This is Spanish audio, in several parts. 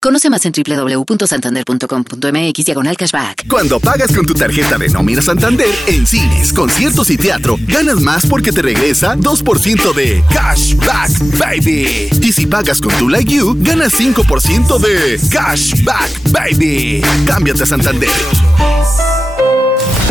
Conoce más en www.santander.com.mx diagonal cashback. Cuando pagas con tu tarjeta de nómina Santander en cines, conciertos y teatro, ganas más porque te regresa 2% de cashback, baby. Y si pagas con tu Like You, ganas 5% de cashback, baby. Cámbiate a Santander.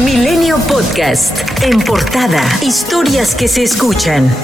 Milenio Podcast. En portada. Historias que se escuchan.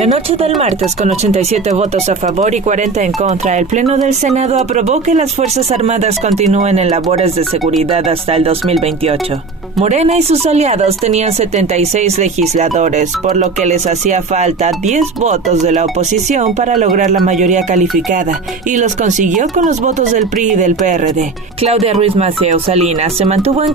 La noche del martes, con 87 votos a favor y 40 en contra, el Pleno del Senado aprobó que las Fuerzas Armadas continúen en labores de seguridad hasta el 2028. Morena y sus aliados tenían 76 legisladores, por lo que les hacía falta 10 votos de la oposición para lograr la mayoría calificada, y los consiguió con los votos del PRI y del PRD. Claudia Ruiz Maceo Salinas se mantuvo en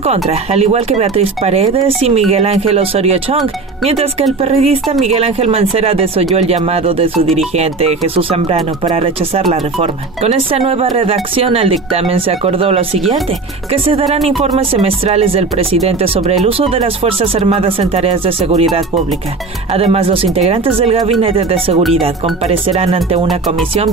contra, al igual que Beatriz Paredes y Miguel Ángel Osorio Chong, mientras que el perredista Miguel Ángel Mancera desoyó el llamado de su dirigente Jesús Zambrano para rechazar la reforma. Con esta nueva redacción al dictamen se acordó lo siguiente, que se darán informes semestrales del presidente sobre el uso de las Fuerzas Armadas en tareas de seguridad pública. Además, los integrantes del Gabinete de Seguridad comparecerán ante una comisión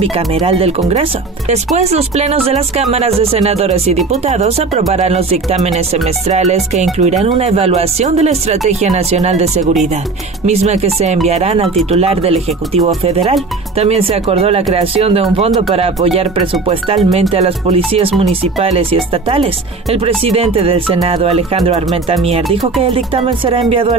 bicameral del Congreso. Después, los plenos de las cámaras de senadores y diputados aprobarán los dictámenes semestrales que incluirán una evaluación de la Estrategia Nacional de Seguridad, misma que se enviarán al titular del Ejecutivo Federal. También se acordó la creación de un fondo para apoyar presupuestalmente a las policías municipales y estatales. El presidente del Senado, Alejandro Armenta, Tamier dijo que el dictamen será enviado a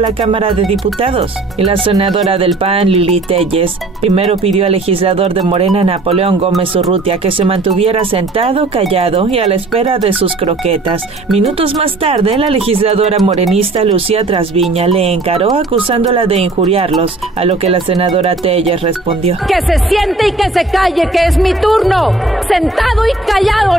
la Cámara de Diputados. Y la senadora del PAN, Lili Telles, primero pidió al legislador de Morena, Napoleón Gómez Urrutia, que se mantuviera sentado, callado y a la espera de sus croquetas. Minutos más tarde, la legisladora morenista Lucía Trasviña le encaró acusándola de injuriarlos, a lo que la senadora Telles respondió. Que se siente y que se calle, que es mi turno. Sentado y callado,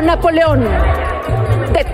Napoleón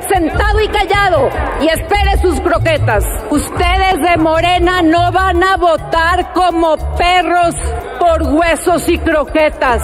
sentado y callado y espere sus croquetas. Ustedes de Morena no van a votar como perros por huesos y croquetas.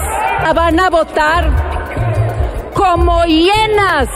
Van a votar como hienas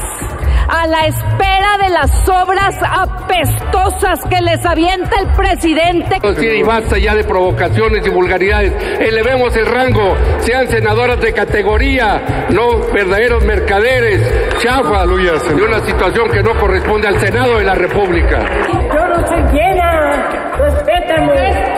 a la espera de las obras apestosas que les avienta el presidente. y basta ya de provocaciones y vulgaridades. Elevemos el rango, sean senadoras de categoría, no verdaderos mercaderes, chafa de una situación que no corresponde al Senado de la República. Yo no soy llena, respétame.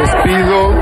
Les pido,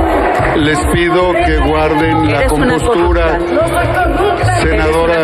les pido que guarden la compostura. Senadora,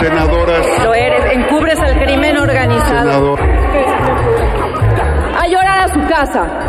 senadoras. Lo eres, encubres al crimen organizado. A llorar a su casa.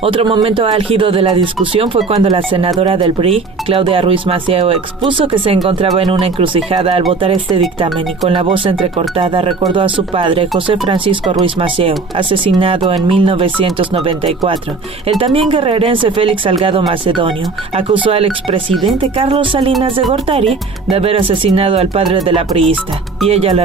Otro momento álgido de la discusión fue cuando la senadora del PRI, Claudia Ruiz Macieo, expuso que se encontraba en una encrucijada al votar este dictamen y con la voz entrecortada recordó a su padre, José Francisco Ruiz Macieo, asesinado en 1994. El también guerrerense Félix Salgado Macedonio acusó al expresidente Carlos Salinas de Gortari de haber asesinado al padre de la priista y ella le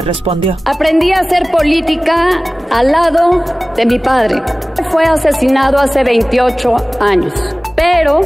respondió. Aprendí a hacer política al lado de mi padre. Fue asesinado hace 20 28 años, pero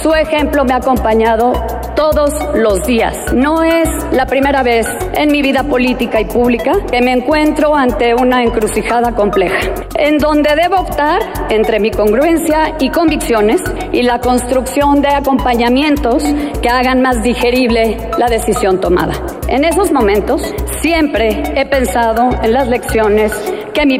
su ejemplo me ha acompañado todos los días. No es la primera vez en mi vida política y pública que me encuentro ante una encrucijada compleja, en donde debo optar entre mi congruencia y convicciones y la construcción de acompañamientos que hagan más digerible la decisión tomada. En esos momentos siempre he pensado en las lecciones que mi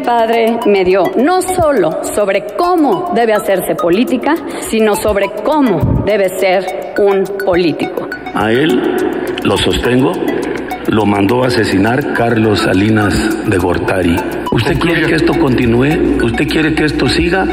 padre me dio, no solo sobre cómo debe hacerse política, sino sobre cómo debe ser un político. A él lo sostengo, lo mandó a asesinar Carlos Salinas de Gortari. ¿Usted quiere que esto continúe? ¿Usted quiere que esto siga?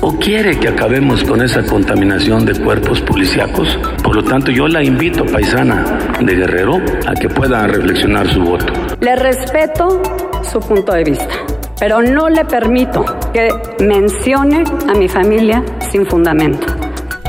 ¿O quiere que acabemos con esa contaminación de cuerpos policíacos? Por lo tanto, yo la invito, paisana de Guerrero, a que pueda reflexionar su voto. Le respeto su punto de vista pero no le permito que mencione a mi familia sin fundamento.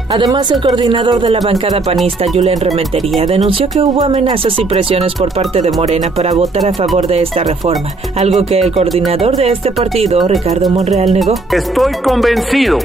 Además, el coordinador de la bancada panista, Julen Rementería, denunció que hubo amenazas y presiones por parte de Morena para votar a favor de esta reforma, algo que el coordinador de este partido, Ricardo Monreal, negó. Estoy convencido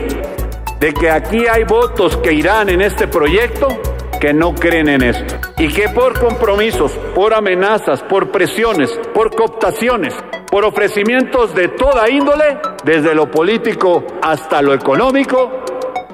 de que aquí hay votos que irán en este proyecto que no creen en esto y que por compromisos, por amenazas, por presiones, por cooptaciones, por ofrecimientos de toda índole, desde lo político hasta lo económico,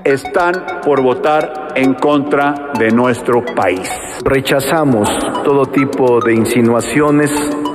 están por votar en contra de nuestro país. Rechazamos todo tipo de insinuaciones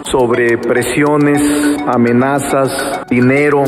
sobre presiones, amenazas, dinero,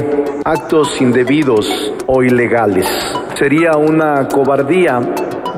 actos indebidos o ilegales. Sería una cobardía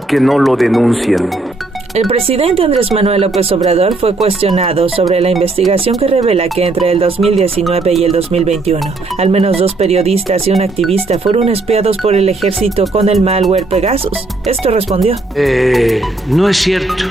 que no lo denuncien. El presidente Andrés Manuel López Obrador fue cuestionado sobre la investigación que revela que entre el 2019 y el 2021, al menos dos periodistas y un activista fueron espiados por el ejército con el malware Pegasus. Esto respondió. Eh, no es cierto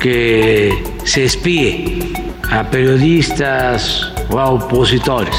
que se espíe a periodistas o a opositores.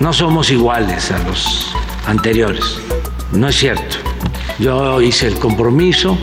No somos iguales a los anteriores. No es cierto. Yo hice el compromiso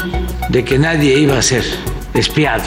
de que nadie iba a ser espiado,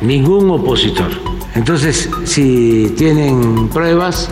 ningún opositor. Entonces, si tienen pruebas,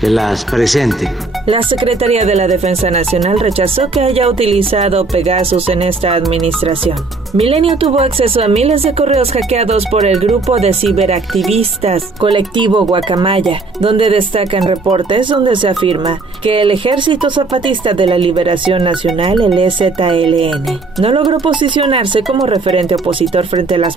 que las presenten. La Secretaría de la Defensa Nacional rechazó que haya utilizado Pegasus en esta administración. Milenio tuvo acceso a miles de correos hackeados por el grupo de ciberactivistas colectivo Guacamaya, donde destacan reportes donde se afirma que el Ejército Zapatista de la Liberación Nacional, el EZLN, no logró posicionarse como referente opositor frente a las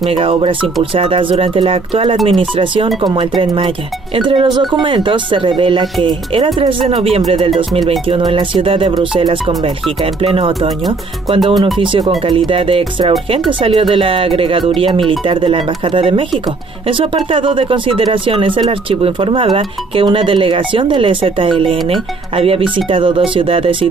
mega obras impulsadas durante la actual administración como el Tren Maya. Entre los documentos se revela que era 3 de noviembre del 2021 en la ciudad de Bruselas con Bélgica, en pleno otoño, cuando un oficio con calidad de extra urgente salió de la agregaduría militar de la Embajada de México. En su apartado de consideraciones, el archivo informaba que una delegación del EZLN había visitado dos ciudades y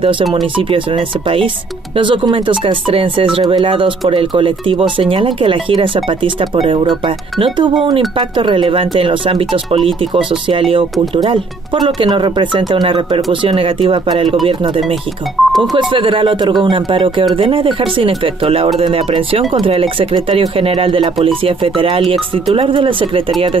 12 municipios en ese país. Los documentos castrenses revelados por el colectivo señalan que la gira zapatista por Europa no tuvo un impacto relevante en los ámbitos político, social y o cultural, por lo que no representa una repercusión negativa para el gobierno de México. Un juez federal otorgó un amparo que ordena dejar sin efecto la orden de aprehensión contra el exsecretario general de la Policía Federal y extitular de la Secretaría de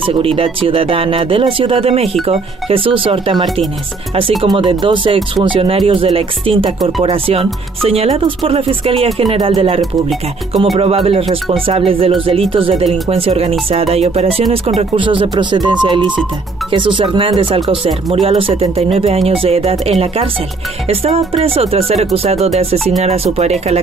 Seguridad Ciudadana de la Ciudad de México, Jesús Horta Martínez, así como de 12 exfuncionarios de la extinta corporación señalados por la Fiscalía General de la República como probables responsables de los delitos de delincuencia organizada y operaciones con recursos de procedencia ilícita. Jesús Hernández Alcocer murió a los 79 años de edad en la cárcel. Estaba preso tras ser acusado de asesinar a su pareja, la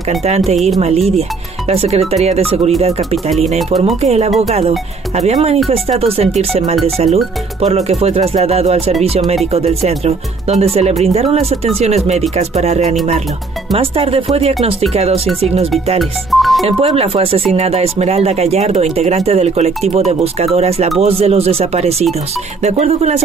cantante Irma Lidia. La Secretaría de Seguridad Capitalina informó que el abogado había manifestado sentirse mal de salud, por lo que fue trasladado al servicio médico del centro, donde se le brindaron las atenciones médicas para reanimarlo. Más tarde fue diagnosticado sin signos vitales. En Puebla fue asesinada Esmeralda Gallardo, integrante del colectivo de buscadoras La Voz de los Desaparecidos. De acuerdo con las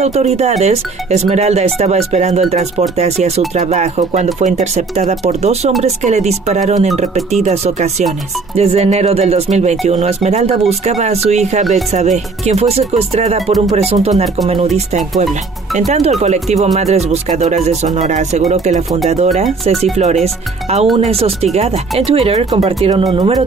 autoridades, Esmeralda estaba esperando el transporte hacia su trabajo cuando fue interceptada por dos hombres que le dispararon en repetidas ocasiones. Desde enero del 2021, Esmeralda buscaba a su hija Betsabe, quien fue secuestrada por un presunto narcomenudista en Puebla. En tanto, el colectivo Madres Buscadoras de Sonora aseguró que la fundadora, Ceci Flores, aún es hostigada. En Twitter compartieron un número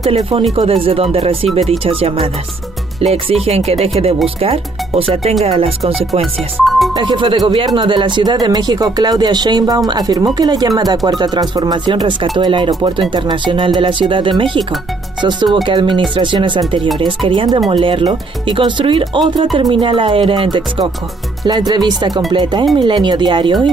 telefónico desde donde recibe dichas llamadas. Le exigen que deje de buscar o se atenga a las consecuencias. La jefa de gobierno de la Ciudad de México, Claudia Sheinbaum, afirmó que la llamada Cuarta Transformación rescató el Aeropuerto Internacional de la Ciudad de México. Sostuvo que administraciones anteriores querían demolerlo y construir otra terminal aérea en Texcoco. La entrevista completa en Milenio Diario y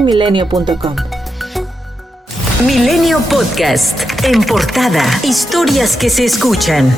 milenio.com. Milenio Podcast. En portada. Historias que se escuchan.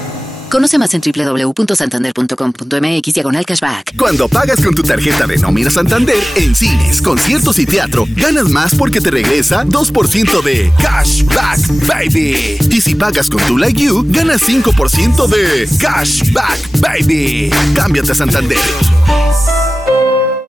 Conoce más en www.santander.com.mx diagonal cashback. Cuando pagas con tu tarjeta de nómina Santander en cines, conciertos y teatro, ganas más porque te regresa 2% de cashback, baby. Y si pagas con tu Like You, ganas 5% de cashback, baby. Cámbiate a Santander.